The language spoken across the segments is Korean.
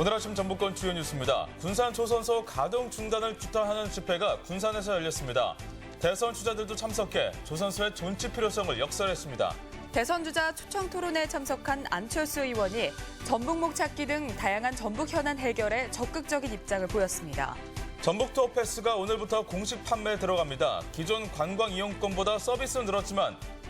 오늘 아침 전북권 주요 뉴스입니다. 군산 조선소 가동 중단을 규탄하는 집회가 군산에서 열렸습니다. 대선 주자들도 참석해 조선소의 존치 필요성을 역설했습니다. 대선 주자 초청 토론에 참석한 안철수 의원이 전북목 찾기 등 다양한 전북 현안 해결에 적극적인 입장을 보였습니다. 전북 투어 패스가 오늘부터 공식 판매에 들어갑니다. 기존 관광 이용권보다 서비스는 늘었지만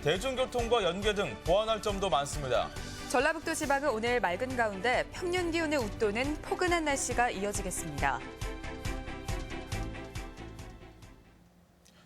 대중교통과 연계 등 보완할 점도 많습니다. 전라북도 지방은 오늘 맑은 가운데 평년 기온의 웃도는 포근한 날씨가 이어지겠습니다.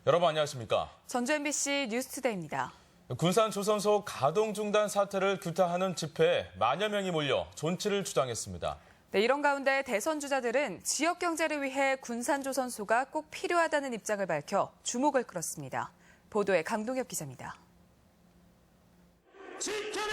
여러분 안녕하십니까? 전주 MBC 뉴스투데이입니다. 군산 조선소 가동 중단 사태를 규탄하는 집회에 만여 명이 몰려 존치를 주장했습니다. 네, 이런 가운데 대선 주자들은 지역 경제를 위해 군산 조선소가 꼭 필요하다는 입장을 밝혀 주목을 끌었습니다. 보도에 강동엽 기자입니다.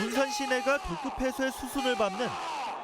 군산 시내가 도급 폐쇄 수순을 밟는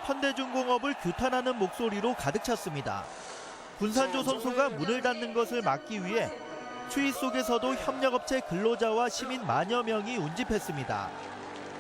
현대중공업을 규탄하는 목소리로 가득 찼습니다. 군산조선소가 문을 닫는 것을 막기 위해 추위 속에서도 협력업체 근로자와 시민 만여 명이 운집했습니다.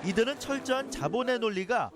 이들은 철저한 자본의 논리가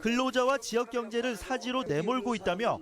근로자와 지역 경제를 사지로 내몰고 있다며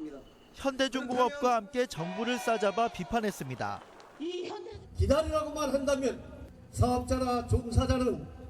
현대중공업과 함께 정부를 싸잡아 비판했습니다. 기다리라고만 한다면 사업자나 종사자는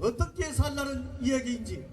어떻게 살라는 이야기인지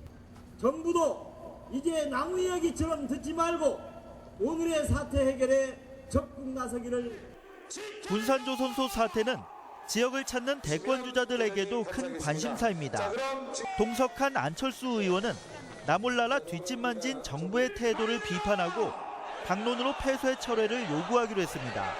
정부도 이제 낭 이야기처럼 듣지 말고 오늘의 사태 해결에 적극 나서기를 군산조선소 사태는 지역을 찾는 대권주자들에게도 큰 관심사입니다. 동석한 안철수 의원은 나몰라라 뒷짐만 진 정부의 태도를 비판하고 당론으로 폐쇄 철회를 요구하기로 했습니다.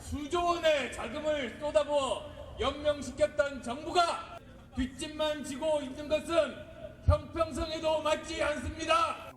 수조 원의 자금을 쏟아부어 연명시켰던 정부가 뒷짐만 지고 있는 것은 형평성에도 맞지 않습니다.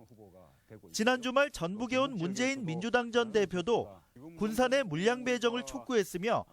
지난 주말 전북에 온 문재인 민주당 전 대표도 군산의 물량 배정을 촉구했으며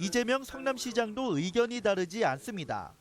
이재명 성남시장도 의견이 다르지 않습니다.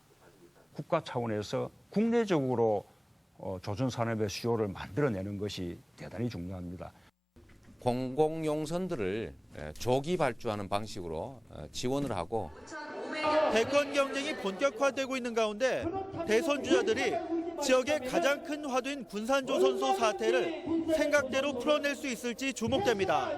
국가 차원에서 국내적으로 어, 조선 산업의 수요를 만들어내는 것이 대단히 중요합니다. 공공용선들을 에, 조기 발주하는 방식으로 어, 지원을 하고 대권 경쟁이 본격화되고 있는 가운데 대선 주자들이 지역의 가장 큰 화두인 군산조선소 사태를 생각대로 풀어낼 수 있을지 주목됩니다.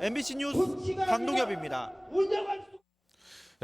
MBC 뉴스 강동엽입니다.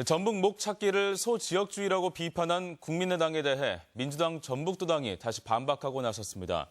전북 목 찾기를 소지역주의라고 비판한 국민의당에 대해 민주당 전북도당이 다시 반박하고 나섰습니다.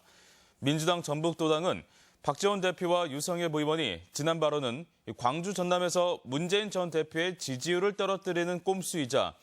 민주당 전북도당은 박지원 대표와 유성엽 의원이 지난 발언은 광주 전남에서 문재인 전 대표의 지지율을 떨어뜨리는 꼼수이자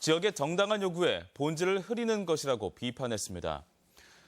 지역의 정당한 요구에 본질을 흐리는 것이라고 비판했습니다.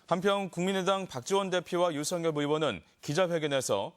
한편 국민의당 박지원 대표와 유성엽 의원은 기자회견에서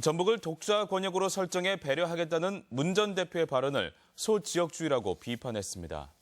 전북을 독자 권역으로 설정해 배려하겠다는 문 전 대표의 발언을 소지역주의라고 비판했습니다.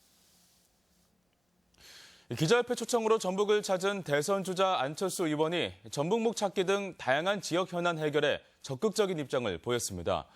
기자협회 초청으로 전북을 찾은 대선 주자 안철수 의원이 전북목 찾기 등 다양한 지역 현안 해결에 적극적인 입장을 보였습니다.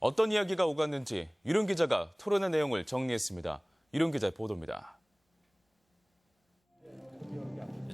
어떤 이야기가 오갔는지 유룡 기자가 토론의 내용을 정리했습니다. 유룡 기자의 보도입니다.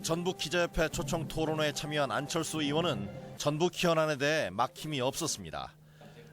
전북 기자협회 초청 토론회에 참여한 안철수 의원은 전북 현안에 대해 막힘이 없었습니다.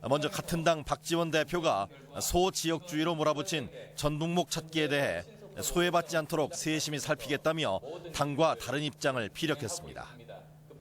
먼저 같은 당 박지원 대표가 소 지역주의로 몰아붙인 전북목 찾기에 대해 소외받지 않도록 세심히 살피겠다며 당과 다른 입장을 피력했습니다.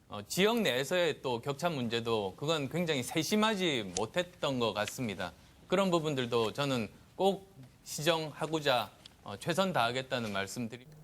어, 지역 내에서의 또 격차 문제도 그건 굉장히 세심하지 못했던 것 같습니다. 그런 부분들도 저는 꼭 시정하고자 어, 최선 다하겠다는 말씀드립니다.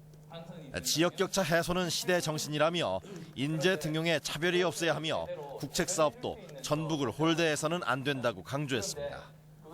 지역 격차 해소는 시대 정신이라며 인재 등용에 차별이 없어야 하며 국책 사업도 전북을 홀대해서는 안 된다고 강조했습니다.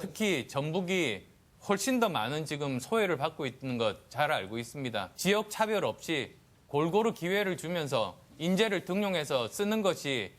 특히 전북이 훨씬 더 많은 지금 소외를 받고 있는 것 잘 알고 있습니다. 지역 차별 없이 골고루 기회를 주면서 인재를 등용해서 쓰는 것이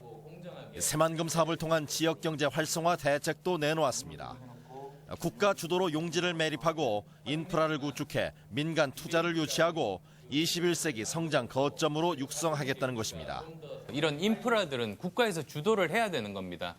새만금 사업을 통한 지역 경제 활성화 대책도 내놓았습니다. 국가 주도로 용지를 매립하고 인프라를 구축해 민간 투자를 유치하고 21세기 성장 거점으로 육성하겠다는 것입니다. 이런 인프라들은 국가에서 주도를 해야 되는 겁니다.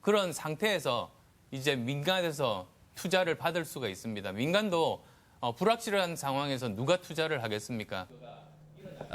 그런 상태에서 이제 민간에서 투자를 받을 수가 있습니다. 민간도 어, 불확실한 상황에서 누가 투자를 하겠습니까?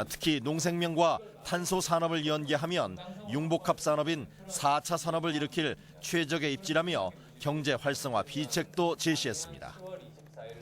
특히 농생명과 탄소 산업을 연계하면 융복합 산업인 4차 산업을 일으킬 최적의 입지라며 경제 활성화 비책도 제시했습니다.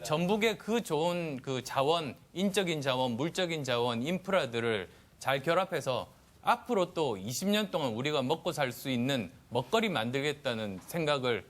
전북의 그 좋은 그 자원, 인적인 자원, 물적인 자원, 인프라들을 잘 결합해서 앞으로 또 20년 동안 우리가 먹고 살 수 있는 먹거리 만들겠다는 생각을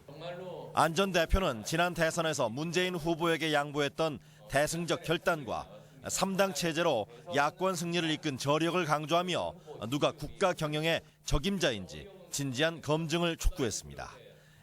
안 전 대표는 지난 대선에서 문재인 후보에게 양보했던 대승적 결단과 3당 체제로 야권 승리를 이끈 저력을 강조하며 누가 국가 경영의 적임자인지 진지한 검증을 촉구했습니다.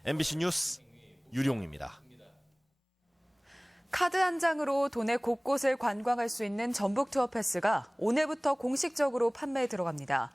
MBC 뉴스 유룡입니다. 카드 한 장으로 도내 곳곳을 관광할 수 있는 전북 투어 패스가 오늘부터 공식적으로 판매에 들어갑니다.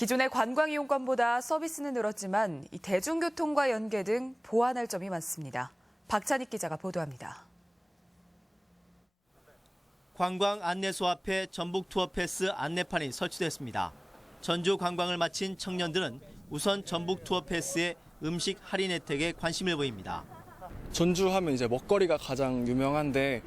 기존의 관광 이용권보다 서비스는 늘었지만 이 대중교통과 연계 등 보완할 점이 많습니다. 박찬익 기자가 보도합니다. 관광 안내소 앞에 전북 투어 패스 안내판이 설치됐습니다. 전주 관광을 마친 청년들은 우선 전북 투어 패스의 음식 할인 혜택에 관심을 보입니다. 전주 하면 이제 먹거리가 가장 유명한데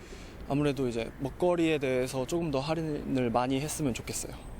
아무래도 이제 먹거리에 대해서 조금 더 할인을 많이 했으면 좋겠어요.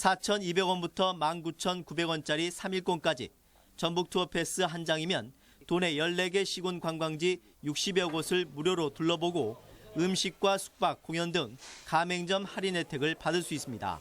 4,200원부터 19,900원짜리 3일권까지 전북 투어 패스 한 장이면 도내 14개 시군 관광지 60여 곳을 무료로 둘러보고 음식과 숙박, 공연 등 가맹점 할인 혜택을 받을 수 있습니다.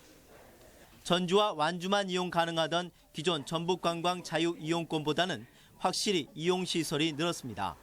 전주와 완주만 이용 가능하던 기존 전북 관광 자유 이용권보다는 확실히 이용 시설이 늘었습니다.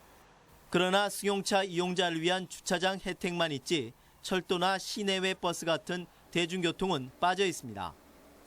그러나 승용차 이용자를 위한 주차장 혜택만 있지 철도나 시내외 버스 같은 대중교통은 빠져 있습니다.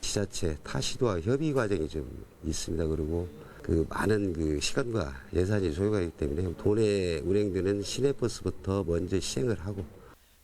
지자체 타 시도와 협의 과정이 좀 있습니다. 그리고 그 많은 그 시간과 예산이 소요가기 때문에 도내 운행되는 시내버스부터 먼저 시행을 하고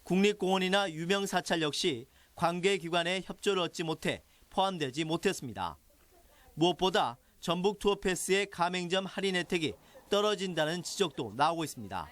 국립공원이나 유명 사찰 역시 관계기관의 협조를 얻지 못해 포함되지 못했습니다. 무엇보다 전북 투어 패스의 가맹점 할인 혜택이 떨어진다는 지적도 나오고 있습니다.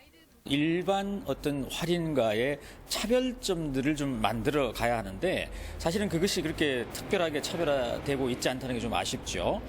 일반 어떤 할인과의 차별점들을 좀 만들어 가야 하는데 사실은 그것이 그렇게 특별하게 차별화되고 있지 않다는 게 좀 아쉽죠.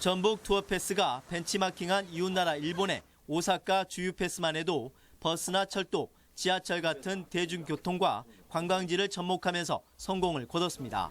전북 투어 패스가 벤치마킹한 이웃나라 일본의 오사카 주유 패스만 해도 버스나 철도, 지하철 같은 대중교통과 관광지를 접목하면서 성공을 거뒀습니다.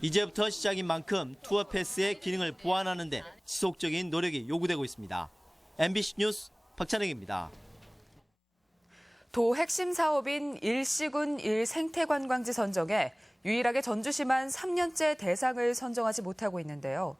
이제부터 시작인 만큼 투어 패스의 기능을 보완하는 데 지속적인 노력이 요구되고 있습니다. MBC 뉴스 박찬영입니다. 도 핵심 사업인 일시군 일생태관광지 선정에 유일하게 전주시만 3년째 대상을 선정하지 못하고 있는데요.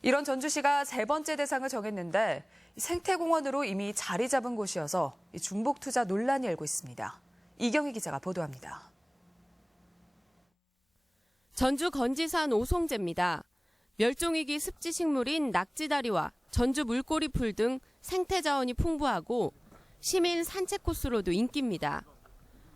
이런 전주시가 세 번째 대상을 정했는데 생태공원으로 이미 자리 잡은 곳이어서 중복 투자 논란이 일고 있습니다. 이경희 기자가 보도합니다. 전주 건지산 오송제입니다. 멸종위기 습지식물인 낙지다리와 전주 물꼬리풀 등 생태 자원이 풍부하고 시민 산책 코스로도 인기입니다.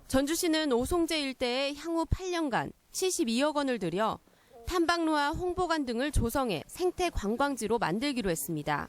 전주시는 오송제 일대에 향후 8년간 72억 원을 들여 탐방로와 홍보관 등을 조성해 생태 관광지로 만들기로 했습니다.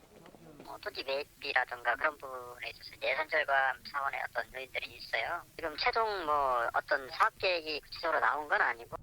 토지 매입이라든가 그런 부분에 있어서 예산 절감 차원의 어떤 요인들이 있어요. 지금 최종 뭐 어떤 사업 계획이 구체적으로 나온 건 아니고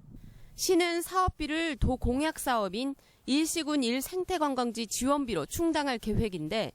시는 사업비를 도 공약 사업인 일시군 일생태관광지 지원비로 충당할 계획인데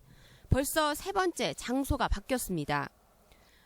벌써 세 번째 장소가 바뀌었습니다.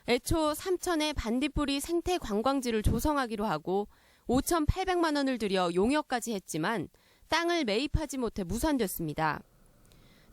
애초 삼천의 반딧불이 생태 관광지를 조성하기로 하고 5,800만 원을 들여 용역까지 했지만 땅을 매입하지 못해 무산됐습니다.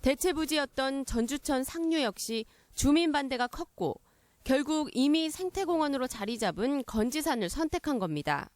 대체 부지였던 전주천 상류 역시 주민 반대가 컸고 결국 이미 생태공원으로 자리 잡은 건지산을 선택한 겁니다.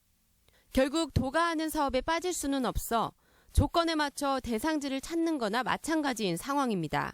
결국 도가 하는 사업에 빠질 수는 없어 조건에 맞춰 대상지를 찾는 거나 마찬가지인 상황입니다.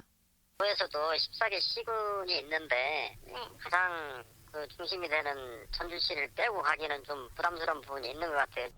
도에서도 14개 시군이 있는데 가장 그 중심이 되는 전주시를 빼고 가기는 좀 부담스러운 부분이 있는 것 같아요.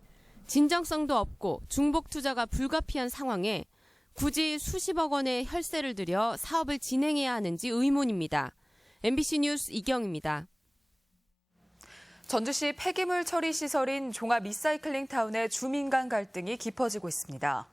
진정성도 없고 중복 투자가 불가피한 상황에 굳이 수십억 원의 혈세를 들여 사업을 진행해야 하는지 의문입니다. MBC 뉴스 이경입니다. 전주시 폐기물 처리 시설인 종합 리사이클링 타운의 주민 간 갈등이 깊어지고 있습니다.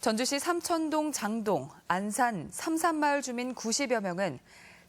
전주시 삼천동 장동, 안산, 삼산마을 주민 90여 명은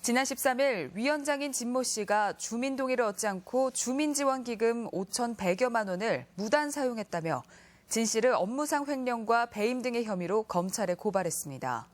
지난 13일 위원장인 진모 씨가 주민 동의를 얻지 않고 주민지원기금 5,100여만 원을 무단 사용했다며 진 씨를 업무상 횡령과 배임 등의 혐의로 검찰에 고발했습니다.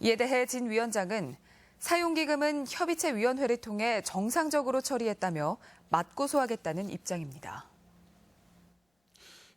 이에 대해 진 위원장은 사용기금은 협의체 위원회를 통해 정상적으로 처리했다며 맞고소하겠다는 입장입니다.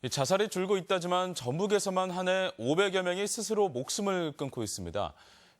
자살이 줄고 있다지만 전북에서만 한 해 500여 명이 스스로 목숨을 끊고 있습니다.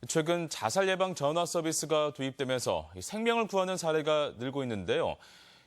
최근 자살 예방 전화 서비스가 도입되면서 생명을 구하는 사례가 늘고 있는데요.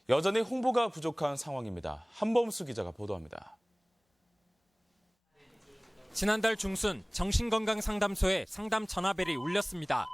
여전히 홍보가 부족한 상황입니다. 한범수 기자가 보도합니다. 지난달 중순 정신건강상담소에 상담 전화벨이 울렸습니다.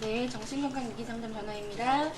네, 정신건강 위기 상담 전화입니다.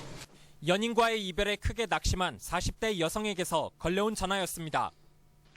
연인과의 이별에 크게 낙심한 40대 여성에게서 걸려온 전화였습니다.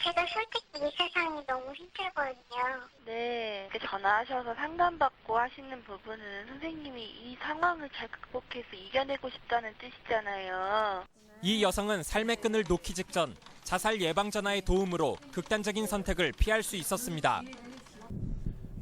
제가 솔직히 이 세상이 너무 힘들거든요. 네, 그 전화하셔서 상담받고 하시는 부분은 선생님이 이 상황을 잘 극복해서 이겨내고 싶다는 뜻이잖아요. 이 여성은 삶의 끈을 놓기 직전 자살 예방 전화의 도움으로 극단적인 선택을 피할 수 있었습니다.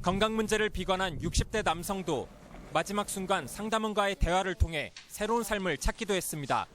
건강 문제를 비관한 60대 남성도 마지막 순간 상담원과의 대화를 통해 새로운 삶을 찾기도 했습니다.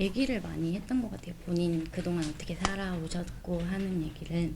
얘기를 많이 했던 것 같아요. 본인 그동안 어떻게 살아오셨고 하는 얘기를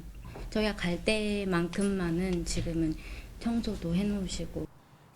저희가 갈 때만큼만은 지금은 청소도 해놓으시고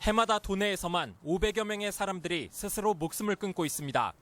해마다 도내에서만 500여 명의 사람들이 스스로 목숨을 끊고 있습니다.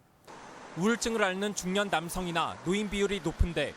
우울증을 앓는 중년 남성이나 노인 비율이 높은데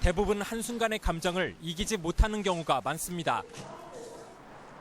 대부분 한순간의 감정을 이기지 못하는 경우가 많습니다.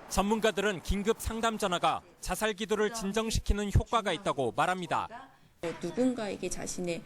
전문가들은 긴급 상담 전화가 자살 기도를 진정시키는 효과가 있다고 말합니다. 누군가에게 자신의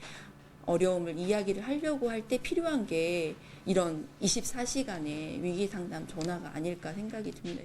어려움을 이야기를 하려고 할 때 필요한 게 이런 24시간의 위기 상담 전화가 아닐까 생각이 듭니다.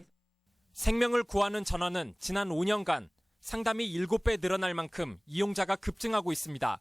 생명을 구하는 전화는 지난 5년간 상담이 7배 늘어날 만큼 이용자가 급증하고 있습니다.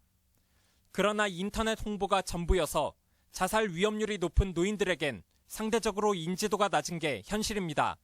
그러나 인터넷 홍보가 전부여서 자살 위험률이 높은 노인들에겐 상대적으로 인지도가 낮은 게 현실입니다.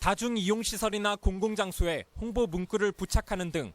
다중 이용 시설이나 공공 장소에 홍보 문구를 부착하는 등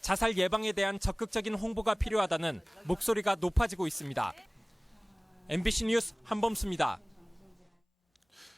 자살 예방에 대한 적극적인 홍보가 필요하다는 목소리가 높아지고 있습니다. MBC 뉴스 한범수입니다.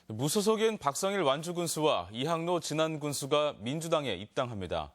무소속인 박성일 완주 군수와 이항로 진안 군수가 민주당에 입당합니다.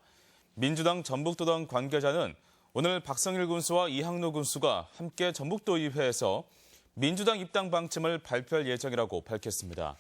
민주당 전북도당 관계자는 오늘 박성일 군수와 이항로 군수가 함께 전북도의회에서 민주당 입당 방침을 발표할 예정이라고 밝혔습니다.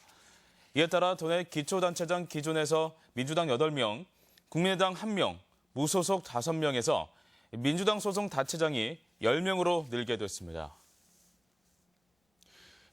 이에 따라 도내 기초단체장 기준에서 민주당 8명, 국민의당 1명, 무소속 5명에서 민주당 소속 단체장이 10명으로 늘게 됐습니다.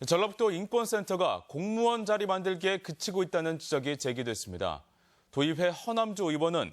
전라북도 인권센터가 공무원 자리 만들기에 그치고 있다는 지적이 제기됐습니다. 도의회 허남주 의원은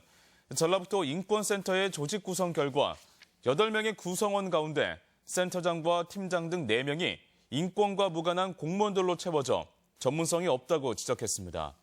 전라북도 인권센터의 조직 구성 결과 8명의 구성원 가운데 센터장과 팀장 등 4명이 인권과 무관한 공무원들로 채워져 전문성이 없다고 지적했습니다.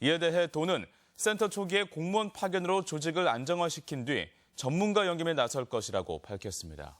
이에 대해 도는 센터 초기에 공무원 파견으로 조직을 안정화시킨 뒤 전문가 영임에 나설 것이라고 밝혔습니다.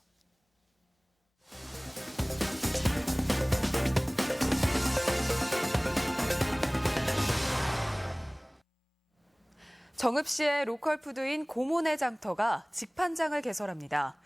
정읍시의 로컬 푸드인 고모네 장터가 직판장을 개설합니다.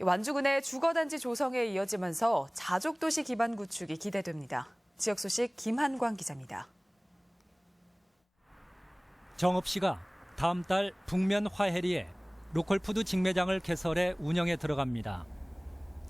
완주군의 주거단지 조성에 이어지면서 자족도시 기반 구축이 기대됩니다. 지역 소식 김한광 기자입니다. 정읍시가 다음 달 북면 화해리에 로컬푸드 직매장을 개설해 운영에 들어갑니다.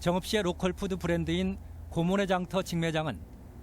정읍시의 로컬푸드 브랜드인 고모네 장터 직매장은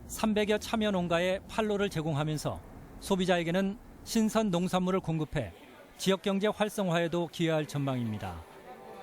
300여 참여 농가에 판로를 제공하면서 소비자에게는 신선 농산물을 공급해 지역 경제 활성화에도 기여할 전망입니다.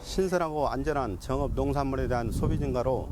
신선하고 안전한 정업 농산물에 대한 소비 증가로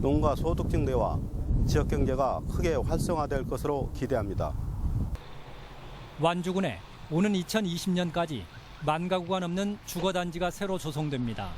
농가 소득 증대와 지역 경제가 크게 활성화될 것으로 기대합니다. 완주군에 오는 2020년까지 만 가구가 넘는 주거단지가 새로 조성됩니다.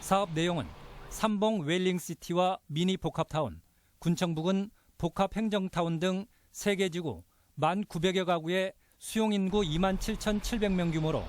사업 내용은 삼봉 웰링시티와 미니 복합타운, 군청 부근 복합행정타운 등 3개 지구 1,900여 가구의 수용인구 2만 7,700명 규모로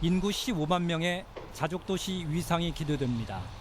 인구 15만 명의 자족도시 위상이 기대됩니다.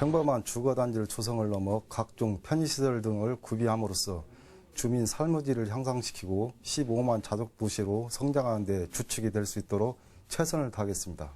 평범한 주거단지를 조성을 넘어 각종 편의시설 등을 구비함으로써 주민 삶의 질을 향상시키고 15만 자족 도시로 성장하는 데 주축이 될 수 있도록 최선을 다하겠습니다.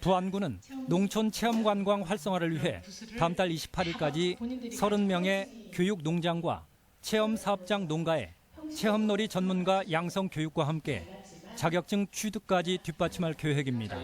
부안군은 농촌 체험 관광 활성화를 위해 다음 달 28일까지 30명의 교육 농장과 체험 사업장 농가에 체험놀이 전문가 양성 교육과 함께 자격증 취득까지 뒷받침할 계획입니다.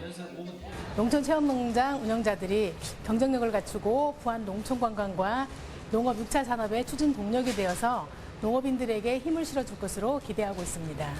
농촌 체험농장 운영자들이 경쟁력을 갖추고 부안 농촌 관광과 농업 6차 산업의 추진 동력이 되어서 농업인들에게 힘을 실어줄 것으로 기대하고 있습니다.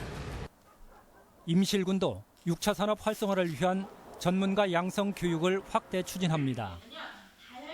임실군도 6차 산업 활성화를 위한 전문가 양성 교육을 확대 추진합니다.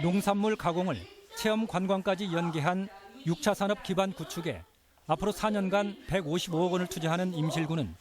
농산물 가공을 체험 관광까지 연계한 6차 산업 기반 구축에 앞으로 4년간 155억 원을 투자하는 임실군은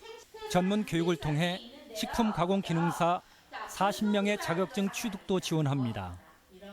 전문 교육을 통해 식품 가공 기능사 40명의 자격증 취득도 지원합니다.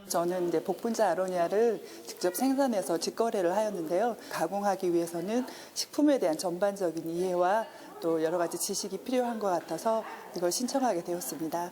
저는 이제 복분자 아로니아를 직접 생산해서 직거래를 하였는데요. 가공하기 위해서는 식품에 대한 전반적인 이해와 또 여러 가지 지식이 필요한 것 같아서 이걸 신청하게 되었습니다.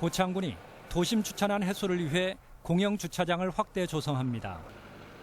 고창군이 도심 주차난 해소를 위해 공영 주차장을 확대 조성합니다.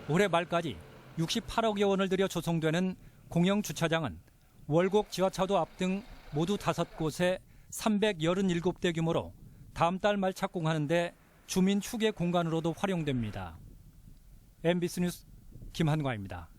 올해 말까지 68억여 원을 들여 조성되는 공영 주차장은 월곡 지하차도 앞 등 모두 다섯 곳에 387대 규모로 다음 달 말 착공하는데 주민 추계 공간으로도 활용됩니다. MBC 뉴스 김한과입니다.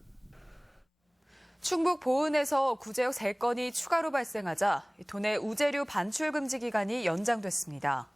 충북 보은에서 구제역 3건이 추가로 발생하자 도내 우재류 반출 금지 기간이 연장됐습니다.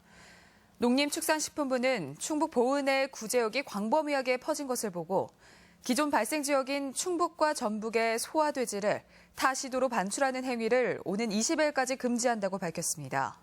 농림축산식품부는 충북 보은의 구제역이 광범위하게 퍼진 것을 보고 기존 발생 지역인 충북과 전북의 소화돼지를 타 시도로 반출하는 행위를 오는 20일까지 금지한다고 밝혔습니다.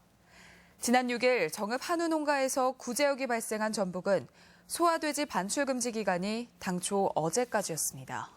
지난 6일 정읍 한우 농가에서 구제역이 발생한 전북은 소화돼지 반출 금지 기간이 당초 어제까지였습니다.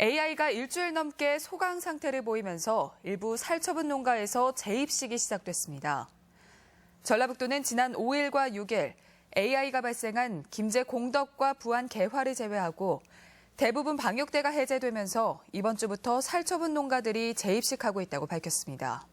AI가 일주일 넘게 소강 상태를 보이면서 일부 살처분 농가에서 재입식이 시작됐습니다. 전라북도는 지난 5일과 6일 AI가 발생한 김제 공덕과 부안 개화를 제외하고 대부분 방역대가 해제되면서 이번 주부터 살처분 농가들이 재입식하고 있다고 밝혔습니다.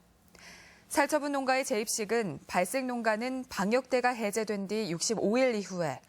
살처분 농가의 재입식은 발생 농가는 방역대가 해제된 뒤 65일 이후에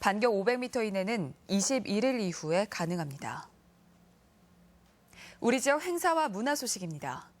반경 500m 이내는 21일 이후에 가능합니다. 우리 지역 행사와 문화 소식입니다.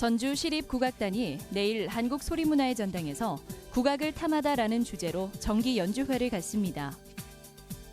전주 시립국악단이 내일 한국소리문화의 전당에서 국악을 탐하다라는 주제로 정기 연주회를 갖습니다.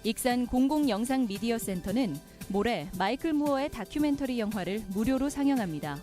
익산 공공영상미디어센터는 모레 마이클 무어의 다큐멘터리 영화를 무료로 상영합니다.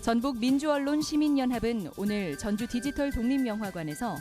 전북 민주언론 시민연합은 오늘 전주 디지털 독립영화관에서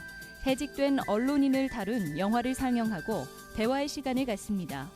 해직된 언론인을 다룬 영화를 상영하고 대화의 시간을 갖습니다.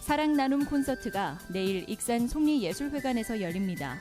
사랑 나눔 콘서트가 내일 익산 속리예술회관에서 열립니다.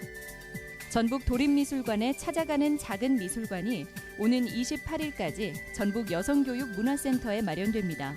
전북 도립미술관에 찾아가는 작은 미술관이 오는 28일까지 전북 여성교육문화센터에 마련됩니다.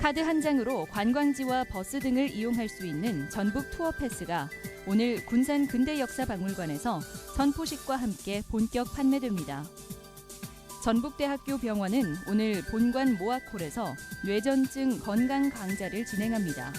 카드 한 장으로 관광지와 버스 등을 이용할 수 있는 전북 투어 패스가 오늘 군산 근대 역사 박물관에서 선포식과 함께 본격 판매됩니다. 전북대학교 병원은 오늘 본관 모아콜에서 뇌전증 건강 강좌를 진행합니다.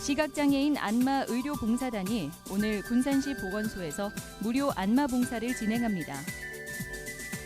시각장애인 안마 의료봉사단이 오늘 군산시 보건소에서 무료 안마 봉사를 진행합니다.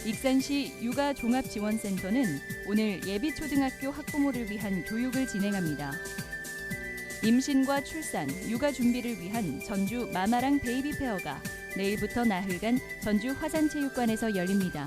익산시 육아종합지원센터는 오늘 예비초등학교 학부모를 위한 교육을 진행합니다. 임신과 출산, 육아 준비를 위한 전주 마마랑 베이비 페어가 내일부터 나흘간 전주 화산체육관에서 열립니다.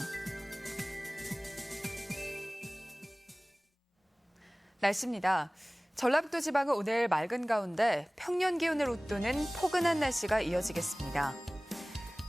날씨입니다. 전라북도 지방은 오늘 맑은 가운데 평년 기온을 웃도는 포근한 날씨가 이어지겠습니다.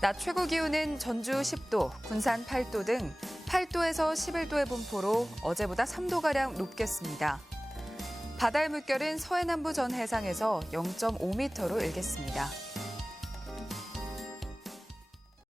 낮 최고 기온은 전주 10도, 군산 8도 등 8도에서 11도의 분포로 어제보다 3도가량 높겠습니다. 바다의 물결은 서해남부 전 해상에서 0.5m로 일겠습니다.